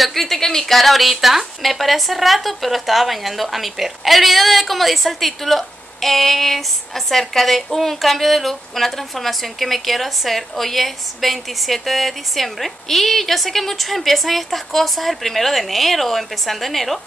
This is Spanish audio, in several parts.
yo critiqué mi cara ahorita. Me parece rato, pero estaba bañando a mi perro. El video de como dice el título es acerca de un cambio de look, una transformación que me quiero hacer. Hoy es 27 de diciembre y yo sé que muchos empiezan estas cosas el primero de enero o empezando enero,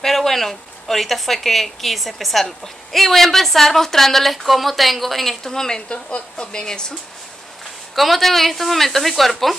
pero bueno, ahorita fue que quise empezarlo pues. Y voy a empezar mostrándoles cómo tengo en estos momentos, o, bien eso, cómo tengo en estos momentos mi cuerpo.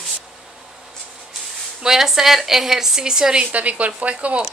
Voy a hacer ejercicio ahorita, mi cuerpo es como,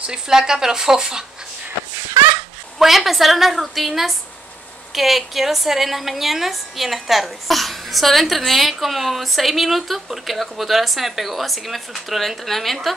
soy flaca pero fofa voy a empezar unas rutinas que quiero hacer en las mañanas y en las tardes. Solo entrené como 6 minutos porque la computadora se me pegó, así que me frustró el entrenamiento.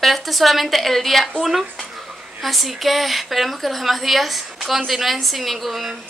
Pero este es solamente el día 1, así que esperemos que los demás días continúen sin ningún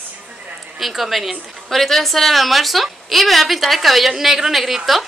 inconveniente. Ahorita voy a hacer el almuerzo y me voy a pintar el cabello negro negrito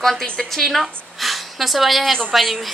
con tinte chino. No se vayan y acompáñenme.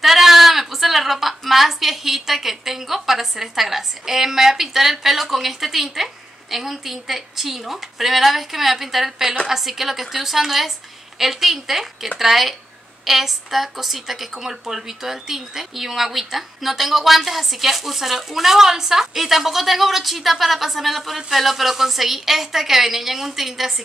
¡Tarán! Me puse la ropa más viejita que tengo para hacer esta gracia. Eh, me voy a pintar el pelo con este tinte. Es un tinte chino. Primera vez que me voy a pintar el pelo, así que lo que estoy usando es el tinte que trae esta cosita que es como el polvito del tinte y un agüita. No tengo guantes, así que usaré una bolsa. Y tampoco tengo brochita para pasármela por el pelo, pero conseguí esta que venía en un tinte, así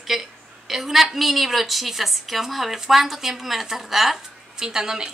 que es una mini brochita. Así que vamos a ver cuánto tiempo me va a tardar pintándome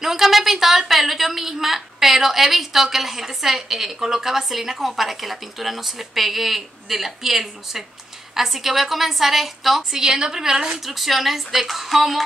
Nunca me he pintado el pelo yo misma, pero he visto que la gente se eh, coloca vaselina como para que la pintura no se le pegue de la piel, no sé. Así que voy a comenzar esto siguiendo primero las instrucciones de cómo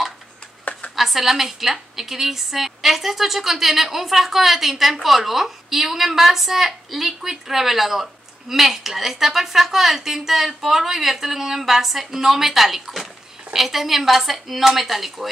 hacer la mezcla. Aquí dice, este estuche contiene un frasco de tinta en polvo y un envase liquid revelador. Mezcla, destapa el frasco del tinte del polvo y viértelo en un envase no metálico. Este es mi envase no metálico.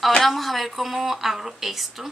Ahora vamos a ver cómo abro esto.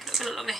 Creo que lo logré.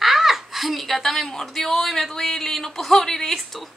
¡Ah! Ay, mi gata me mordió y me duele y no puedo abrir esto.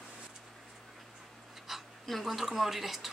No encuentro cómo abrir esto.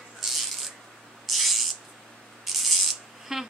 Hmm.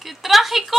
¡Qué trágico!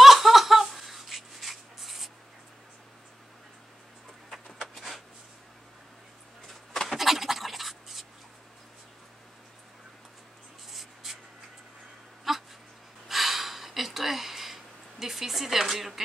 Difícil de abrir, ¿ok?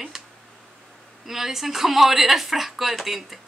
No dicen cómo abrir el frasco de tinte.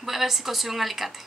Voy a ver si consigo un alicate.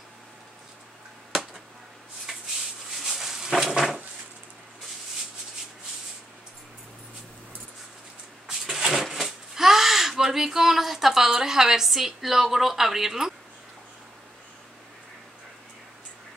Ah, volví con unos destapadores a ver si logro abrirlo.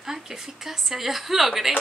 Ay, qué eficacia, ya lo logré.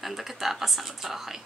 Tanto que estaba pasando trabajo ahí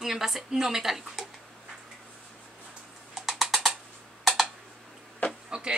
un envase no metálico. Ok.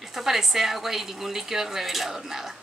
Esto parece agua y ningún líquido revelador, nada.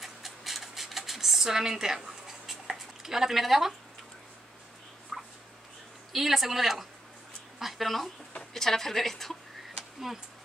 solamente agua. Aquí va la primera de agua. Y la segunda de agua. Ay, pero no, echar a perder esto. Mm.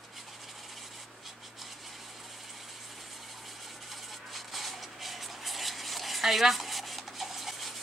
Ahí va.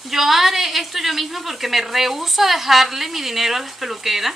Yo haré esto yo misma porque me rehuso a dejarle mi dinero a las peluqueras.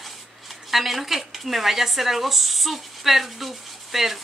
A menos que me vaya a hacer algo súper duper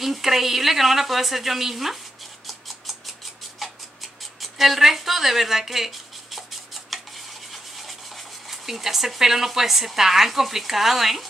increíble que no me la puedo hacer yo misma. El resto de verdad que pintarse el pelo no puede ser tan complicado, ¿eh?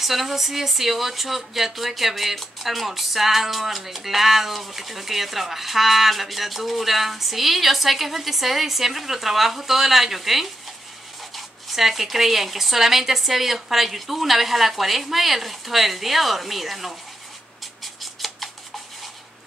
Son las 12 y 18, ya tuve que haber almorzado, arreglado, porque tengo que ir a trabajar, la vida dura. Sí, yo sé que es 26 de diciembre, pero trabajo todo el año, ¿ok? O sea, que creían que solamente hacía videos para YouTube una vez a la cuaresma y el resto del día dormida, no.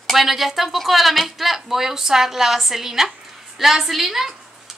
Bueno, ya está un poco de la mezcla, voy a usar la vaselina. La vaselina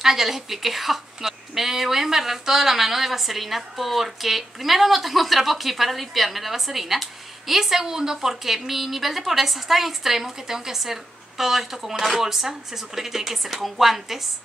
Ah, ya les expliqué. Me voy a embarrar toda la mano de vaselina porque primero no tengo trapo aquí para limpiarme la vaselina y segundo porque mi nivel de pobreza es tan extremo que tengo que hacer todo esto con una bolsa. Se supone que tiene que ser con guantes.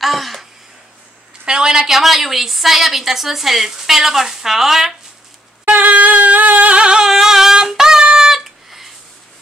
Ah. Pero bueno, aquí vamos a la Yubrisaya a pintarse el pelo, por favor.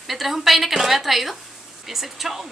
Me traje un peine que no había traído. empieza el show.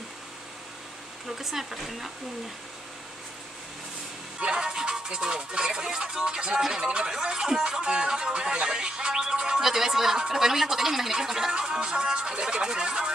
Creo que se me partió una uña. Yo te iba a decir demás, pero bueno, vi las botellas me imaginé que las compré.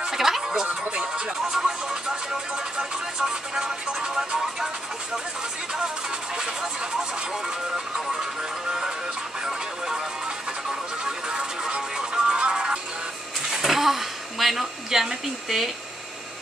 ¿Para que baje? Ah, bueno, ya me pinté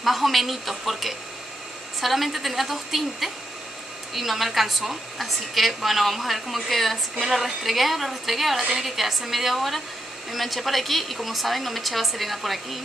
más o menos porque solamente tenía dos tintes y no me alcanzó así que bueno vamos a ver cómo queda. Así que me lo restregué, lo restregué ahora tiene que quedarse media hora. Me manché por aquí y como saben no me eché vaselina por aquí.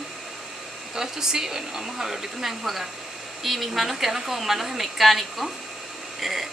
Todo esto sí, bueno vamos a ver, ahorita me voy a enjuagar. Y mis manos quedaron como manos de mecánico. Eh,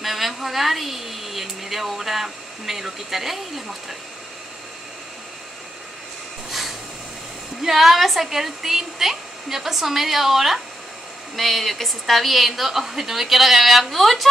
me voy a enjuagar y en media hora me lo quitaré y les mostraré. Ya me saqué el tinte ya pasó media hora medio que se está viendo. no me quiero que vean mucho.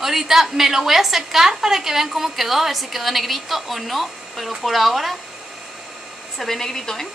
Ahorita me lo voy a secar para que vean cómo quedó, a ver si quedó negrito o no. Pero por ahora se ve negrito, ¿eh?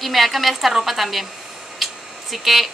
Y me voy a cambiar esta ropa también. Así que...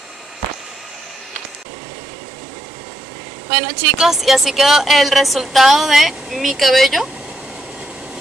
Bueno chicos, y así quedó el resultado de mi cabello.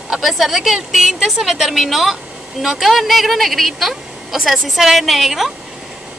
A pesar de que el tinte se me terminó, no quedó negro negrito. O sea, sí se ve negro,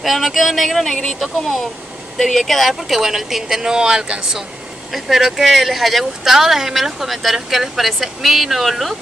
pero no quedó negro negrito como debía quedar porque bueno el tinte no alcanzó. Espero que les haya gustado. Déjenme en los comentarios qué les parece mi nuevo look.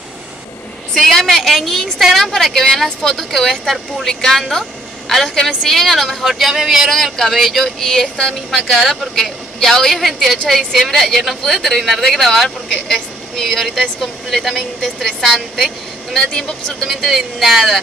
Síganme en Instagram para que vean las fotos que voy a estar publicando. A los que me siguen a lo mejor ya me vieron el cabello y esta misma cara porque ya hoy es 28 de diciembre. Ayer no pude terminar de grabar porque mi video ahorita es completamente estresante. No me da tiempo absolutamente de nada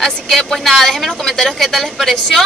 Así que pues nada, déjenme en los comentarios qué tal les pareció.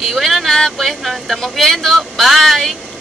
Y bueno, nada, pues nos estamos viendo. Bye.